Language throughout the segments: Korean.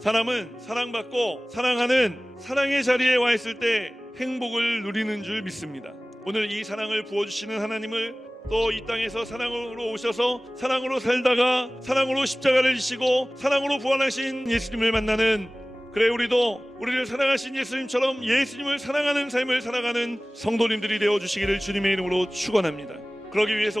사람은 사랑받고 사랑하는 사랑의 자리에 와 있을 때 행복을 누리는 줄 믿습니다. 오늘 이 사랑을 부어주시는 하나님을 또 이 땅에서 사랑으로 오셔서 사랑으로 살다가 사랑으로 십자가를 지시고 사랑으로 부활하신 예수님을 만나는 그래 우리도 우리를 사랑하신 예수님처럼 예수님을 사랑하는 삶을 살아가는 성도님들이 되어 주시기를 주님의 이름으로 축원합니다. 그러기 위해서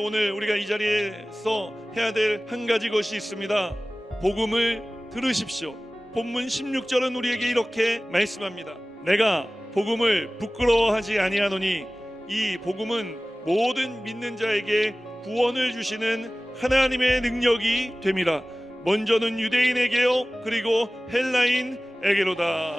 오늘 우리가 이 자리에서 해야 될 한 가지 것이 있습니다. 복음을 들으십시오. 본문 16절은 우리에게 이렇게 말씀합니다. 내가 복음을 부끄러워하지 아니하노니 이 복음은 모든 믿는 자에게 구원을 주시는 하나님의 능력이 됨이라. 먼저는 유대인에게요 그리고 헬라인에게로다.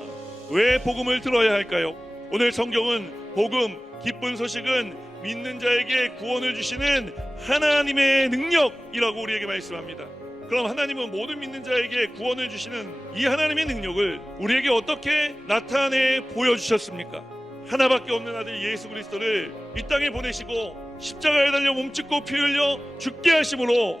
왜 복음을 들어야 할까요? 오늘 성경은 복음 기쁜 소식은 믿는 자에게 구원을 주시는 하나님의 능력이라고 우리에게 말씀합니다. 그럼 하나님은 모든 믿는 자에게 구원을 주시는 이 하나님의 능력을 우리에게 어떻게 나타내 보여주셨습니까? 하나밖에 없는 아들 예수 그리스도를 이 땅에 보내시고 십자가에 달려 몸짓고 피 흘려 죽게 하심으로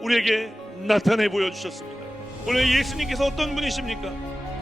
우리에게 나타내 보여주셨습니다. 오늘 예수님께서 어떤 분이십니까?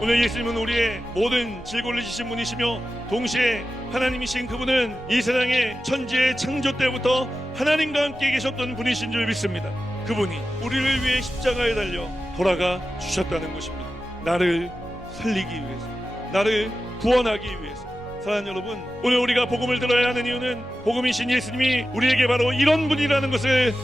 오늘 예수님은 우리의 모든 질고를 지신 분이시며 동시에 하나님이신 그분은 이 세상의 천지의 창조 때부터 하나님과 함께 계셨던 분이신 줄 믿습니다. 그분이 우리를 위해 십자가에 달려 돌아가 주셨다는 것입니다. 나를 살리기 위해서, 나를 구원하기 위해서. 사랑하는 여러분, 오늘 우리가 복음을 들어야 하는 이유는 복음이신 예수님이 우리에게 바로 이런 분이라는 것을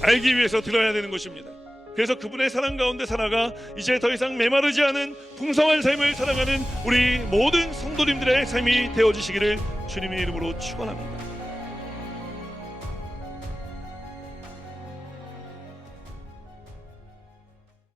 알기 위해서 들어야 되는 것입니다. 그래서 그분의 사랑 가운데 살아가 이제 더 이상 메마르지 않은 풍성한 삶을 살아가는 우리 모든 성도님들의 삶이 되어 주시기를 주님의 이름으로 축원합니다.